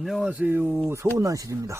안녕하세요. 소은난실입니다.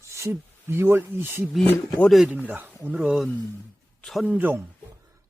12월 22일 월요일입니다. 오늘은 천종,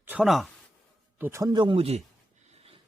천하, 또 천종무지,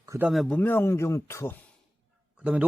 그 다음에 문명중투, 그 다음에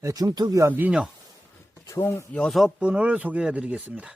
네, 중투기와 미녀, 총 6분을 소개해 드리겠습니다.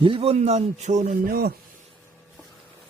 일본 난초는요,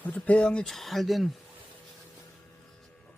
아주 배양이 잘 된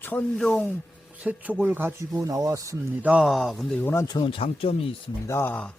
천종 세촉을 가지고 나왔습니다. 근데 요 난초는 장점이 있습니다.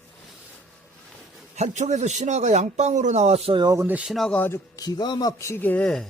한쪽에서 신화가 양방으로 나왔어요. 근데 신화가 아주 기가 막히게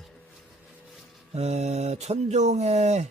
에, 천종의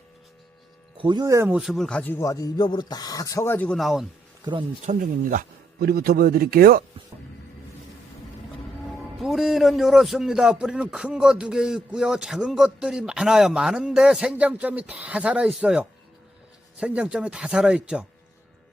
고유의 모습을 가지고 아주 입엽으로 딱 서가지고 나온 그런 천종입니다. 뿌리부터 보여드릴게요. 뿌리는 이렇습니다. 뿌리는 큰 거 두 개 있고요. 작은 것들이 많아요. 많은데 생장점이 다 살아있어요. 생장점이 다 살아있죠.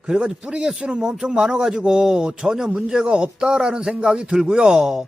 그래가지고 뿌리 개수는 뭐 엄청 많아가지고 전혀 문제가 없다라는 생각이 들고요.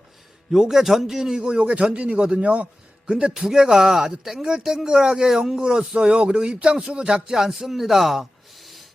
요게 전진이고 요게 전진이거든요. 근데 두 개가 아주 땡글땡글하게 연글었어요. 그리고 입장수도 작지 않습니다.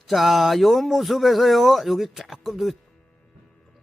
자, 요 모습에서요. 여기 조금 더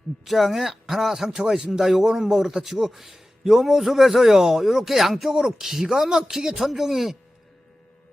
입장에 하나 상처가 있습니다. 요거는 뭐 그렇다 치고 요 모습에서요. 요렇게 양쪽으로 기가 막히게 천종이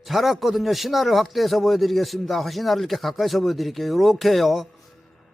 자랐거든요. 신화를 확대해서 보여드리겠습니다. 신화를 이렇게 가까이서 보여드릴게요. 요렇게요.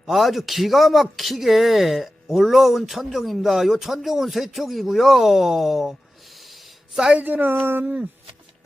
아주 기가 막히게 올라온 천종입니다. 요 천종은 세촉이고요. 사이즈는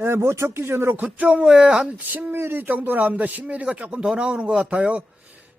예, 모촉 기준으로 9.5에 한 10mm 정도 나옵니다. 10mm가 조금 더 나오는 것 같아요.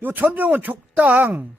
요 천종은 촉당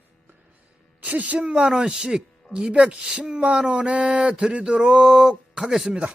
70만원씩 210만원에 드리도록 하겠습니다.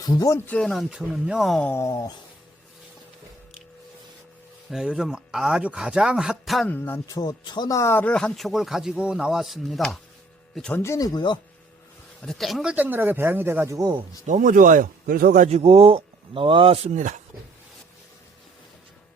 두 번째 난초는요, 네, 요즘 아주 가장 핫한 난초 천하를 한 촉을 가지고 나왔습니다. 전진이고요. 아주 땡글땡글하게 배양이 돼가지고 너무 좋아요. 그래서 가지고 나왔습니다.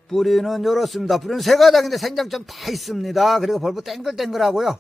뿌리는 이렇습니다. 뿌리는 세 가닥인데 생장점 다 있습니다. 그리고 벌브 땡글땡글하고요.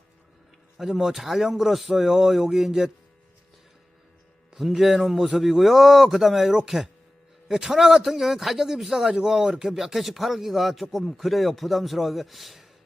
아주 뭐 잘 연글었어요. 여기 이제 분재해 놓은 모습이고요. 그 다음에 이렇게 천하 같은 경우에 가격이 비싸가지고 이렇게 몇 개씩 팔기가 조금 그래요. 부담스러워.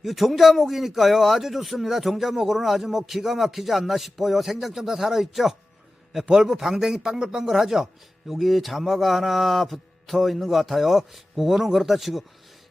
이 종자목이니까요. 아주 좋습니다. 종자목으로는 아주 뭐 기가 막히지 않나 싶어요. 생장점 다 살아있죠. 예, 벌브 방댕이 빵글빵글하죠. 여기 자마가 하나 붙어 있는 것 같아요. 그거는 그렇다 치고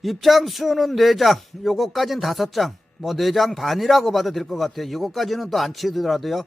입장수는 4장, 요거까지는 5장. 뭐 4장 반이라고 봐도 될 것 같아요. 요거까지는 또 안 치더라도요.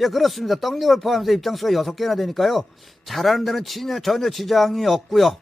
예, 그렇습니다. 떡잎을 포함해서 입장수가 6개나 되니까요. 잘하는 데는 전혀, 지장이 없고요.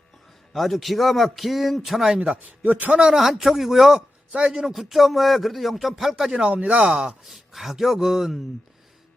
아주 기가 막힌 천하입니다. 요 천하는 한 촉이고요. 사이즈는 9.5에 그래도 0.8까지 나옵니다. 가격은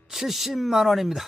70만 원입니다.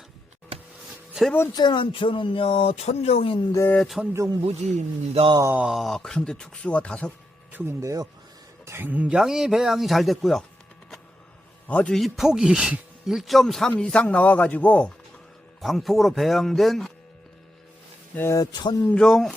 세 번째 난초는요, 천종인데 천종 무지입니다. 그런데 촉수가 다섯 촉인데요. 굉장히 배양이 잘 됐고요. 아주 이 폭이 1.3 이상 나와가지고 광폭으로 배양된 예, 천종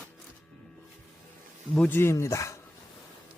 무지입니다.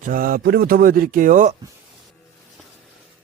자, 뿌리부터 보여드릴게요.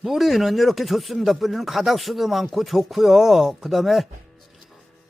뿌리는 이렇게 좋습니다. 뿌리는 가닥수도 많고 좋고요. 그 다음에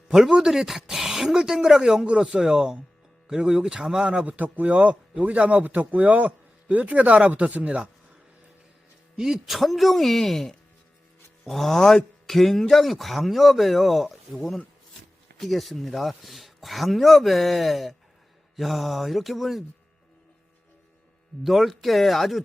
벌브들이 다 땡글땡글하게 연글었어요. 그리고 여기 자마 하나 붙었고요. 여기 자마 붙었고요. 또 이쪽에도 하나 붙었습니다. 이 천종이 와 굉장히 광엽해요. 요거는 끼겠습니다. 광엽에 야 이렇게 보니 넓게 아주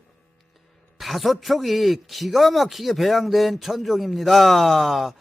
다섯 촉이 기가 막히게 배양된 천종입니다.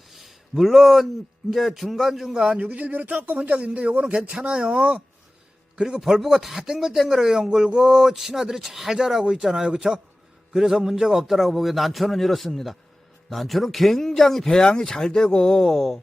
물론 이제 중간중간 유기질비로 조금 흔적이 있는데 요거는 괜찮아요. 그리고 벌브가 다 땡글땡글하게 연글고 친화들이 잘 자라고 있잖아요. 그쵸? 그래서 문제가 없다라고 보기에 난초는 이렇습니다. 난초는 굉장히 배양이 잘 되고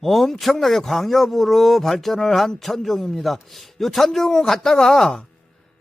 엄청나게 광엽으로 발전을 한 천종입니다. 이 천종은 갖다가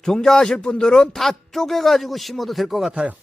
종자하실 분들은 다 쪼개가지고 심어도 될 것 같아요.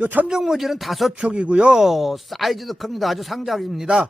이 천종무지는 다섯 촉이고요. 사이즈도 큽니다. 아주 상작입니다.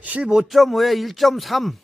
15.5에 1.3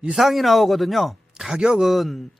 이상이 나오거든요. 가격은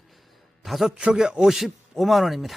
다섯 촉에 55만 원입니다.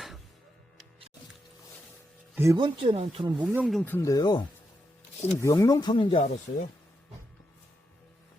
네 번째 난초는 목명중투인데요. 꼭 명명품인지 알았어요.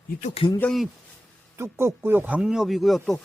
잎도 굉장히 두껍고요. 광엽이고요. 또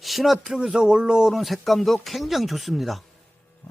신화 쪽에서 올라오는 색감도 굉장히 좋습니다.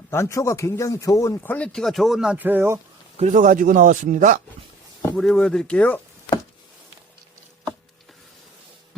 난초가 굉장히 좋은 퀄리티가 좋은 난초예요. 그래서 가지고 나왔습니다. 뿌리 보여드릴게요.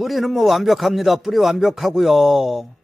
뿌리는 뭐 완벽합니다. 뿌리 완벽하고요.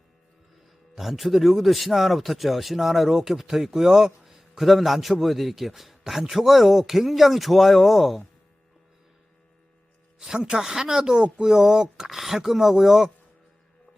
난초들 여기도 신화 하나 붙었죠. 신화 하나 이렇게 붙어 있고요. 그 다음에 난초 보여드릴게요. 난초가요 굉장히 좋아요. 상처 하나도 없고요. 깔끔하고요.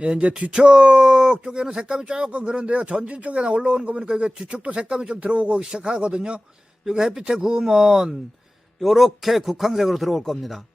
예, 이제 뒤쪽 쪽에는 색감이 조금 그런데요. 전진 쪽에 나 올라오는 거 보니까 이게 뒤쪽도 색감이 좀 들어오고 시작하거든요. 여기 햇빛에 구우면 요렇게 국황색으로 들어올 겁니다.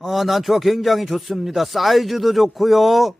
아, 난초가 굉장히 좋습니다. 사이즈도 좋고요.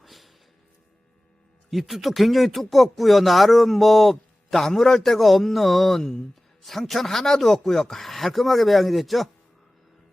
잎도 또 굉장히 두껍고요. 나름 뭐 나무랄 데가 없는 상처는 하나도 없고요. 깔끔하게 배양이 됐죠.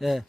예.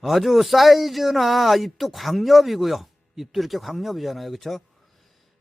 아주 사이즈나 잎도 광엽이고요. 잎도 이렇게 광엽이잖아요. 그렇죠?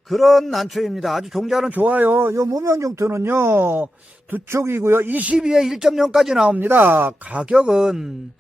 그런 난초입니다. 아주 종자는 좋아요. 요 무명종토는요. 두 쪽이고요. 22에 1.0까지 나옵니다. 가격은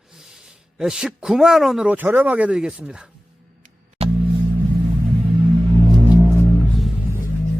19만 원으로 저렴하게 드리겠습니다.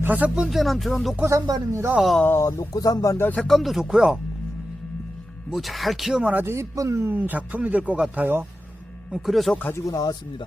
다섯 번째 난초는 노코산반입니다. 노코산반 색감도 좋고요. 뭐 잘 키우면 아주 이쁜 작품이 될 것 같아요. 어, 그래서 가지고 나왔습니다.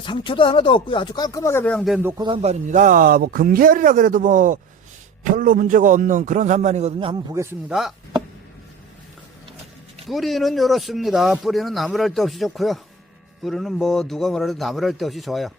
상처도 하나도 없고요. 아주 깔끔하게 배양된 노코산반입니다. 뭐 금계열이라 그래도 뭐 별로 문제가 없는 그런 산반이거든요. 한번 보겠습니다. 뿌리는 이렇습니다. 뿌리는 나무랄 데 없이 좋고요. 뿌리는 뭐 누가 뭐라 해도 나무랄 데 없이 좋아요.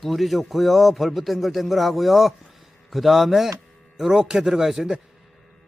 뿌리 좋고요. 벌브 땡글땡글 하고요. 그 다음에 이렇게 들어가 있어요. 근데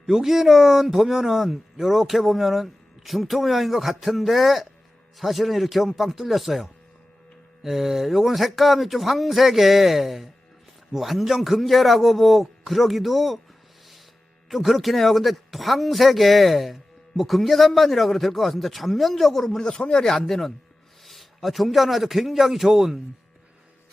여기는 보면은 이렇게 보면은 중토 모양인 것 같은데 사실은 이렇게 하면 빵 뚫렸어요. 예, 요건 색감이 좀 황색에 뭐 완전 금계라고 뭐 그러기도 좀 그렇긴 해요. 근데 황색에 뭐 금계산반이라 그래도 될 것 같습니다. 전면적으로 보니까 소멸이 안 되는 아, 종자는 아주 굉장히 좋은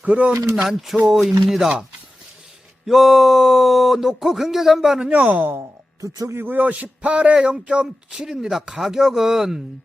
그런 난초입니다. 요 놓고 금계산반은요 두 축이고요 18에 0.7입니다. 가격은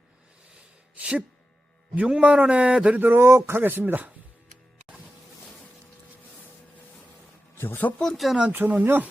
16만 원에 드리도록 하겠습니다. 여섯 번째 난초는요.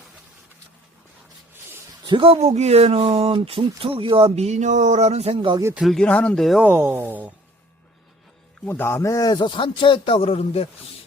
제가 보기에는 중투기와 미녀라는 생각이 들긴 하는데요. 뭐 남해에서 산채했다 그러는데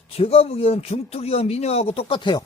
제가 보기에는 중투기와 미녀하고 똑같아요.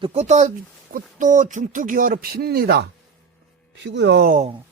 근데 꽃도, 꽃도 중투기와로 핍니다. 피고요.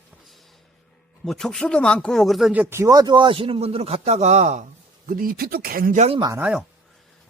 뭐 촉수도 많고 그래서 이제 기와 좋아하시는 분들은 갔다가 근데 잎이 또 굉장히 많아요.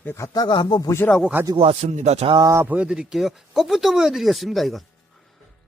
예, 갔다가 한번 보시라고 가지고 왔습니다. 자 보여드릴게요. 꽃부터 보여드리겠습니다. 이건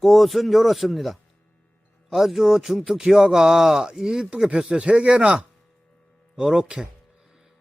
꽃은 요렇습니다. 아주 중투 기와가 이쁘게 폈어요. 세 개나 요렇게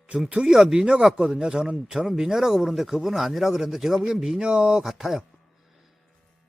중투기와 미녀 같거든요. 저는 저는 미녀라고 부르는데 그분은 아니라 그랬는데 제가 보기엔 미녀 같아요.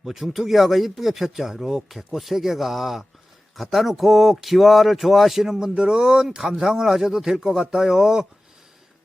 뭐 중투기와가 이쁘게 폈죠. 이렇게 꽃 세 개가 갖다 놓고 기와를 좋아하시는 분들은 감상을 하셔도 될 것 같아요.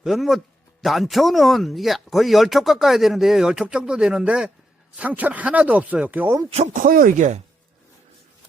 그럼 뭐 난초는 이게 거의 열 촉 가까이 되는데요. 열 촉 정도 되는데 상처는 하나도 없어요. 엄청 커요 이게.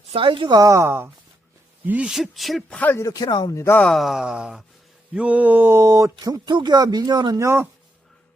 사이즈가 27, 8 이렇게 나옵니다. 요 중투기와 미녀는요.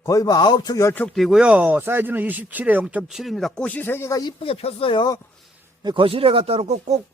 거의 뭐 아홉 촉, 열촉 되고요. 사이즈는 27에 0.7입니다. 꽃이 세 개가 이쁘게 폈어요. 거실에 갖다 놓고 꼭,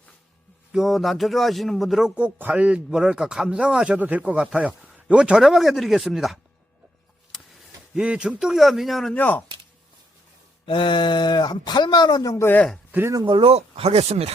요, 난초 좋아하시는 분들은 꼭 관, 뭐랄까, 감상하셔도 될 것 같아요. 요거 저렴하게 드리겠습니다. 이 중뚜기와 미녀는요, 에, 한 8만 원 정도에 드리는 걸로 하겠습니다.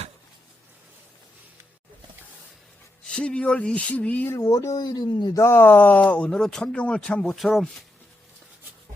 12월 22일 월요일입니다. 오늘은 천종을 참 모처럼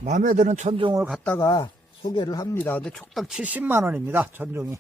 마음에 드는 천종을 갖다가 소개를 합니다. 근데 촉당 70만 원입니다. 천종이.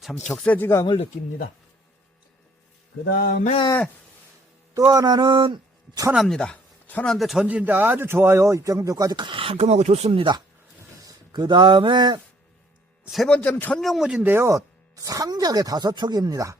참 적세지감을 느낍니다. 그 다음에 또 하나는 천하입니다. 천하인데 전지인데 아주 좋아요. 입장료까지 깔끔하고 좋습니다. 그 다음에 세 번째는 천종무지인데요. 상작의 다섯 촉입니다.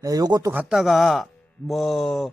네, 요것도 갖다가 뭐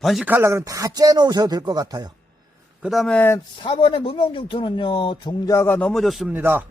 번식하려 그러면 다 째놓으셔도 될 것 같아요. 그 다음에 4번의 무명중투는요 종자가 너무 좋습니다.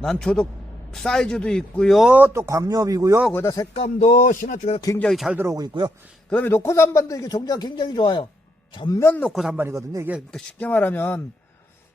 난초도 사이즈도 있고요 또 광엽이고요 거기다 색감도 신화 쪽에서 굉장히 잘 들어오고 있고요 그 다음에 노코산반도 이게 종자가 굉장히 좋아요 전면 놓고 산반이거든요. 이게 그러니까 쉽게 말하면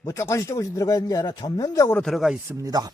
뭐 조금씩 조금씩 들어가 있는 게 아니라 전면적으로 들어가 있습니다.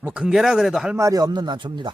뭐 근계라 그래도 할 말이 없는 난초입니다.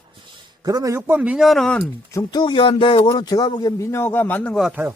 그 다음에 6번 미녀는 중투기화인데 요거는 제가 보기엔 미녀가 맞는 것 같아요.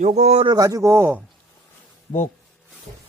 요거를 가지고 뭐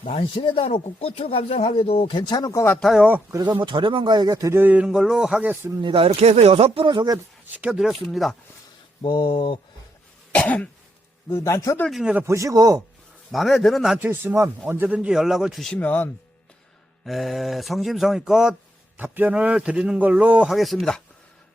난실에다 놓고 꽃을 감상하기도 괜찮을 것 같아요. 그래서 뭐 저렴한 가격에 드리는 걸로 하겠습니다. 이렇게 해서 여섯 분을 소개시켜 드렸습니다. 뭐, 그 난초들 중에서 보시고 마음에 드는 난초 있으면 언제든지 연락을 주시면 에, 성심성의껏 답변을 드리는 걸로 하겠습니다.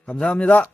감사합니다.